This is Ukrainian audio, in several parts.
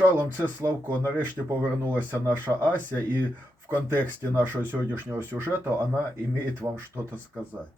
Шалом, це Славко. Нарешті повернулася наша Ася, і в контексті нашого сьогоднішнього сюжету вона має вам щось сказати.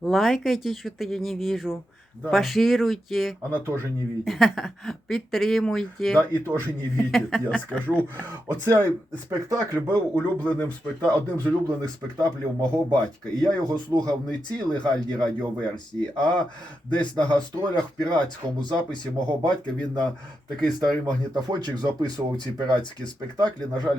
Лайкайте, що-то я не вижу. Да, Пошируйте, Вона теж не видить. підтримуйте. Да, і теж не видить, я скажу. Оцей спектакль був улюбленим спекта... одним з улюблених спектаклів мого батька. І я його слухав не в цій легальній радіоверсії, а десь на гастролях в піратському записі мого батька. Він на такий старий магнітофончик записував ці піратські спектаклі. На жаль,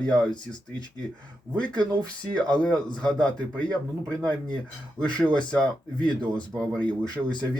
я ці стрічки викинув всі, але згадати приємно. Ну, принаймні, лишилося відео з броварів, лишилися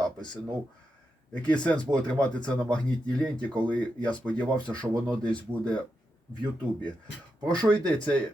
відеозаписи. Ну, який сенс було тримати це на магнітній ленті, коли я сподівався, що воно десь буде в Ютубі. Про що йдеться?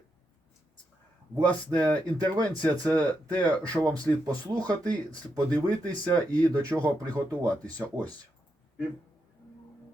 Власне, інтервенція це те, що вам слід послухати, подивитися і до чого приготуватися. Ось. Пип,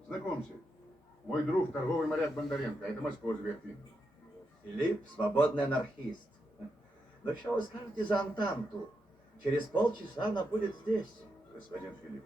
знакомься. Мой друг, торговый моряк Бондаренко. Это Москва верфи. Филипп – свободный анархист. Ну что вы скажете за Антанту? Через полчаса она будет здесь. Господин Филипп,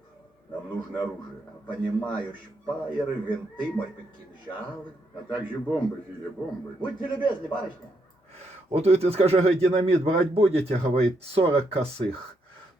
нам нужно оружие. Понимаю, шпайеры, винты, может быть, кинжалы. А также бомбы, Филя, бомбы. Будьте любезны, барышня. От він скаже, говорить, динаміт брати будете, говорить, 40 косих.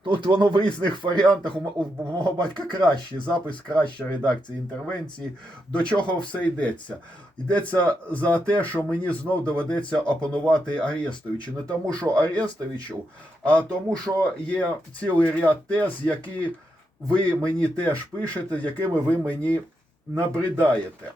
Тут воно в різних варіантах. У мого батька кращий запис, краща редакція інтервенції. До чого все йдеться? Йдеться за те, що мені знов доведеться опанувати Арестовичу. Не тому, що Арестовичу, а тому, що є цілий ряд тез, які ви мені теж пишете, якими ви мені набридаєте.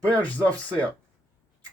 Перш за все,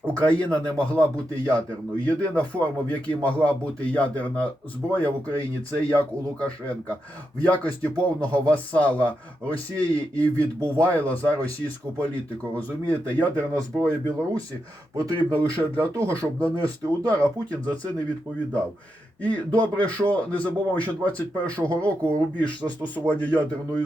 Україна не могла бути ядерною. Єдина форма, в якій могла бути ядерна зброя в Україні, це як у Лукашенка в якості повного васала Росії і відбувайла за російську політику. Розумієте, ядерна зброя Білорусі потрібна лише для того, щоб нанести удар, а Путін за це не відповідав. І добре, що не забуваємо, що 21-го року рубіж застосування ядерної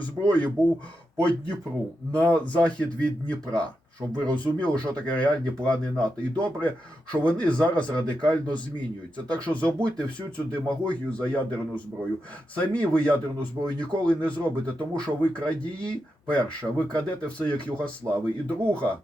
зброї був по Дніпру на захід від Дніпра. Щоб ви розуміли, що таке реальні плани НАТО. І добре, що вони зараз радикально змінюються. Так що забудьте всю цю демагогію за ядерну зброю. Самі ви ядерну зброю ніколи не зробите, тому що ви крадії, перша, ви крадете все як Югослави. І друга,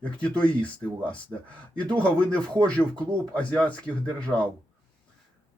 як тітоїсти, власне. І друга, ви не вхожі в клуб азіатських держав.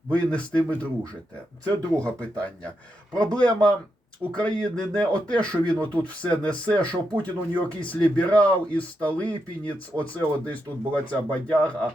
Ви не з тими дружите. Це друге питання. Проблема України не оте, що він отут все несе, що Путін у нього якийсь ліберал із Столипінець, оце от десь тут була ця бадяга.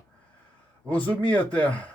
Розумієте,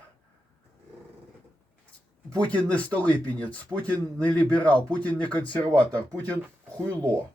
Путін не Столипінець, Путін не ліберал, Путін не консерватор, Путін хуйло,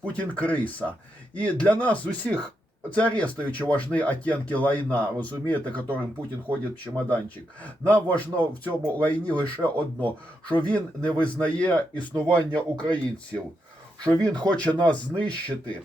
Путін криса. І для нас усіх це Арестовичу важні оттенки лайна, розумієте, которым Путін ходить в чемоданчик. Нам важно в цьому лайні лише одно, що він не визнає існування українців, що він хоче нас знищити.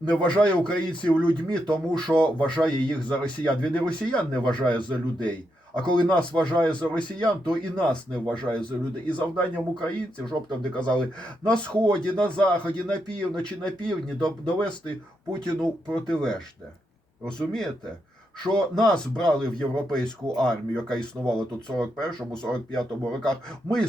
Не вважає українців людьми, тому що вважає їх за росіян. Він і росіян не вважає за людей. А коли нас вважає за росіян, то і нас не вважає за людей. І завданням українців, щоб там не казали, на сході, на заході, на півночі, на півдні довести Путіну протилежне. Розумієте? Що нас брали в європейську армію, яка існувала тут в 41-му, 45-му роках. Ми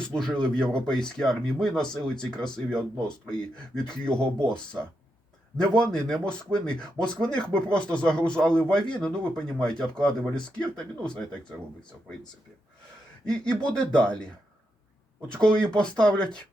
служили в європейській армії, ми носили ці красиві однострої від Хьюго Босса. Не вони, не москвини. Москвиних ми просто загрузали в авіни, ну ви розумієте, обкладували скіртами, ну знаєте, як це робиться, в принципі. І, і буде далі. От коли їм поставлять,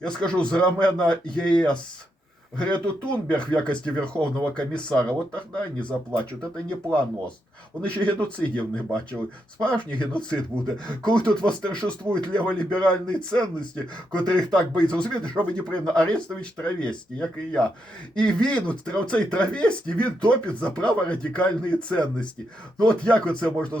я скажу, з рамена ЄС Грету Тунберг в якості Верховного комісара, от тоді вони заплачуть. Це не план ОСТ. Вони ще геноцидів не бачили. Справжній геноцид буде, коли тут восторжествують ліволіберальні цінності, котрих так боїться. Розумієте, що мені приємно? Арестович травесті, як і я. І він, цей травесті, він топить за право радикальної цінності. Ну от як оце можна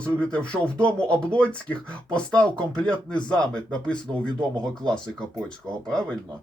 зробити? Що в дому Облонських постав комплектний замет, написано у відомого класика польського, правильно?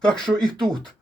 Так що і тут.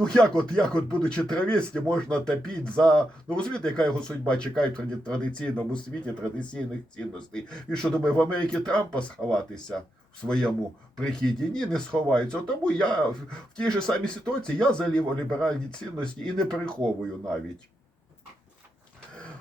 Ну як от, як от, будучи травесті, можна топити за. Ну розумієте, яка його судьба чекає в традиційному світі традиційних цінностей. Він що думає, в Америці Трампа сховатися в своєму прихіді? Ні, не сховаються. Тому я в в тій же самій ситуації я за ліволіберальні цінності і не приховую навіть.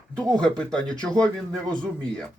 Друге питання, чого він не розуміє?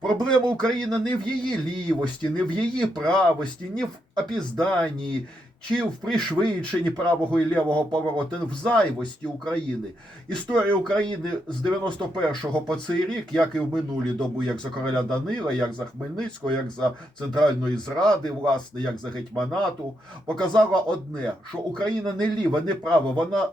Проблема України не в її лівості, не в її правості, не в опізданні чи в пришвидшенні правого і лівого повороту, в зайвості України. Історія України з 91-го по цей рік, як і в минулі доби, як за короля Данила, як за Хмельницького, як за центральної зради, власне, як за гетьманату, показала одне: що Україна не ліва, не права, вона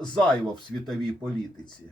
зайва в світовій політиці.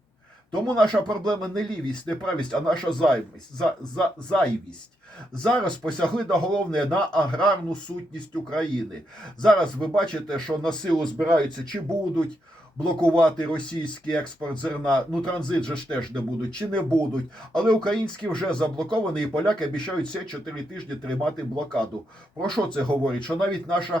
Тому наша проблема не лівість, не правість, а наша зайвість. За, за, зайвість. Зараз посягли на головне на аграрну сутність України. Зараз ви бачите, що на силу збираються чи будуть блокувати російський експорт зерна. Ну, транзит же ж теж не будуть, чи не будуть. Але український вже заблокований, і поляки обіцяють все 4 тижні тримати блокаду. Про що це говорить? Що навіть наша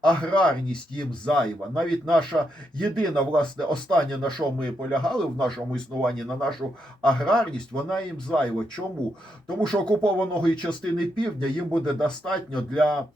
аграрність їм зайва, навіть наша єдина, власне, остання, на що ми полягали в нашому існуванні, на нашу аграрність, вона їм зайва. Чому? Тому що окупованого і частини півдня їм буде достатньо для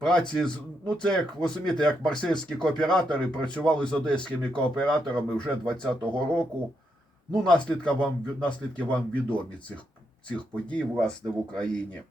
праці з ну це як розумієте, як марсельські кооператори працювали з одеськими кооператорами вже 20-го року. Ну, наслідка вам наслідки вам відомі цих, цих подій, власне, в Україні.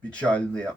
Печальні,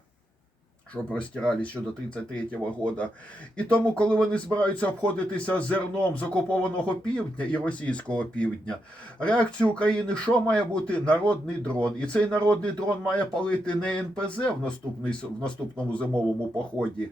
що простирались ще до 33-го года. І тому, коли вони збираються обходитися зерном з окупованого півдня і російського півдня, реакція України, що має бути народний дрон. І цей народний дрон має палити не НПЗ в, наступний, в наступному зимовому поході.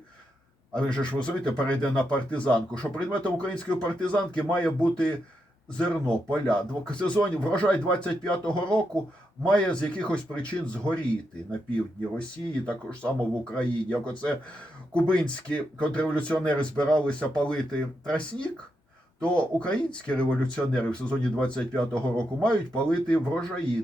А він же ж розумієте, перейде на партизанку. Що предметом української партизанки має бути зерно, поля. Дво- Сезон врожай 25-го року має з якихось причин згоріти на півдні Росії, також само в Україні. Як оце кубинські контрреволюціонери збиралися палити тростник, то українські революціонери в сезоні 25-го року мають палити врожаї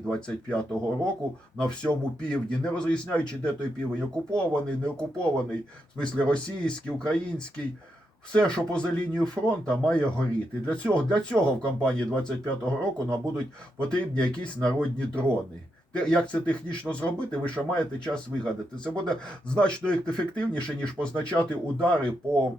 25-го року на всьому півдні, не розрізняючи, де той південь окупований, не окупований, в смислі російський, український. Все, що поза лінією фронту, має горіти. Для цього, для цього в кампанії 25-го року нам будуть потрібні якісь народні дрони. Як це технічно зробити, ви ще маєте час вигадати. Це буде значно ефективніше, ніж позначати удари по.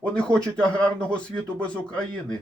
Вони хочуть аграрного світу без України.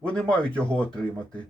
Вони мають його отримати.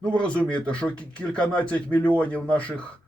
Ну, ви розумієте, що кільканадцять мільйонів наших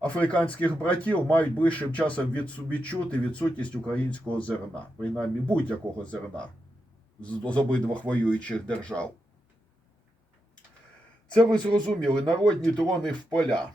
африканських братів мають ближчим часом відчути відсутність українського зерна, принаймні будь-якого зерна з, обидвох воюючих держав. Це ви зрозуміли, народні дрони в поля.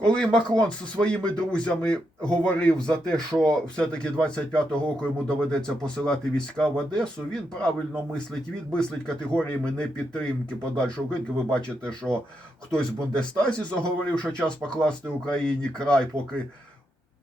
Коли Макрон зі своїми друзями говорив за те, що все-таки 25-го року йому доведеться посилати війська в Одесу, він правильно мислить. Він мислить категоріями непідтримки подальшого України. Ви бачите, що хтось в Бундестазі заговорив, що час покласти Україні край, поки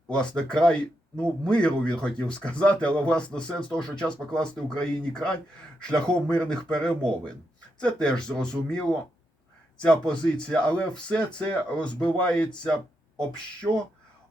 власне край. Ну, миру він хотів сказати, але власне сенс того, що час покласти Україні край шляхом мирних перемовин. Це теж зрозуміло ця позиція, але все це розбивається об що?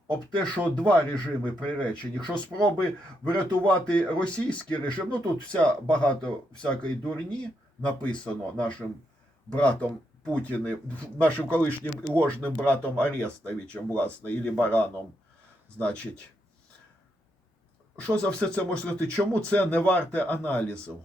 Об те, що два режими приречені. Що спроби врятувати російський режим, ну тут вся багато всякої дурні написано нашим братом Путіним, нашим колишнім ложним братом Арестовичем, власне, і Бараном, значить. Що за все це можна сказати? Чому це не варте аналізу?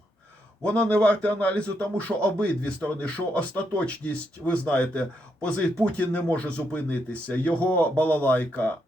Воно не варте аналізу, тому що обидві сторони, що остаточність, ви знаєте, Путін не може зупинитися, його балалайка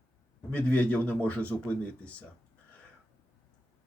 Медведєв не може зупинитися.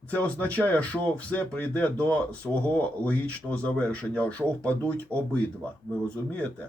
Це означає, що все прийде до свого логічного завершення, що впадуть обидва. Ви розумієте?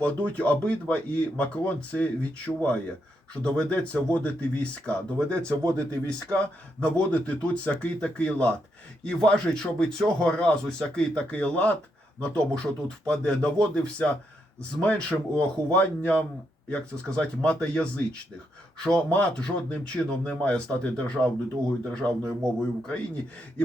Впадуть обидва, і Макрон це відчуває, що доведеться вводити війська. Доведеться вводити війська, наводити тут всякий такий лад. І важить, щоб цього разу всякий такий лад на тому, що тут впаде, наводився з меншим урахуванням, як це сказати, матоязичних. Що мат жодним чином не має стати державною другою державною мовою в Україні, і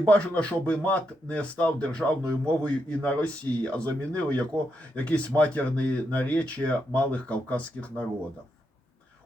бажано, щоб мат не став державною мовою і на Росії, а замінив яко, якісь матерні наречія малих кавказьких народів.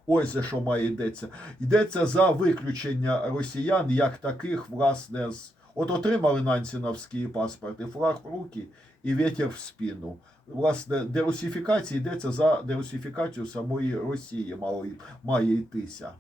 Ось за що має йдеться. Йдеться за виключення росіян як таких, власне, з от отримали нансіновські паспорти, флаг в руки і вітер в спину. Власне, дерусифікація йдеться за дерусифікацію самої Росії, мало, має йтися.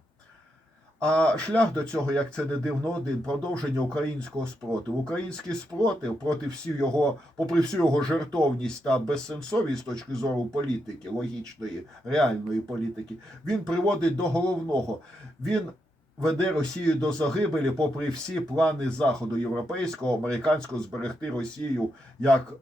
А шлях до цього, як це не дивно, один продовження українського спротиву. Український спротив проти всю його, попри всю його жертовність та безсенсовість з точки зору політики, логічної, реальної політики, він приводить до головного. Він веде Росію до загибелі, попри всі плани Заходу європейського, американського зберегти Росію як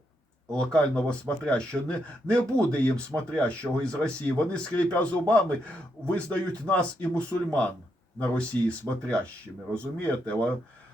локального смотрящого. Не, не буде їм смотрящого із Росії. Вони, скрипя зубами, визнають нас і мусульман на Росії смотрящими. Розумієте?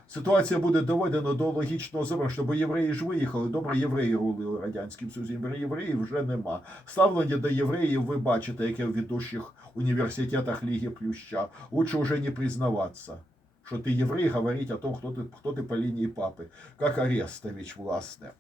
Ситуація буде доведена до логічного завершення, щоб євреї ж виїхали. Добре, євреї рулили Радянським Союзом, євреїв вже нема. Ставлення до євреїв ви бачите, яке в ведущих університетах Ліги Плюща. Лучше уже не признаваться, що ти єврей, говорить о том, хто ти, хто ти по лінії папи, як Арестович, власне.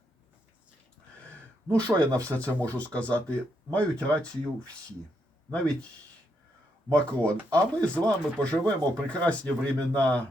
Ну, що я на все це можу сказати? Мають рацію всі, навіть Макрон. А ми з вами поживемо прекрасні времена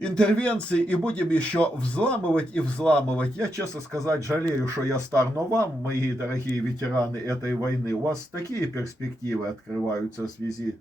интервенции и будем еще взламывать и взламывать. Я, честно сказать, жалею, что я стар, но вам, мои дорогие ветераны этой войны, у вас такие перспективы открываются в связи,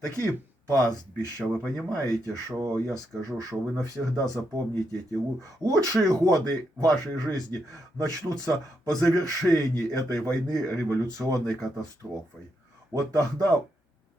такие пастбища, вы понимаете, что я скажу, что вы навсегда запомните эти лу- лучшие годы вашей жизни начнутся по завершении этой войны революционной катастрофой. Вот тогда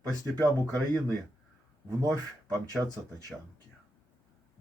по степям Украины вновь помчатся тачанки.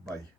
Bye.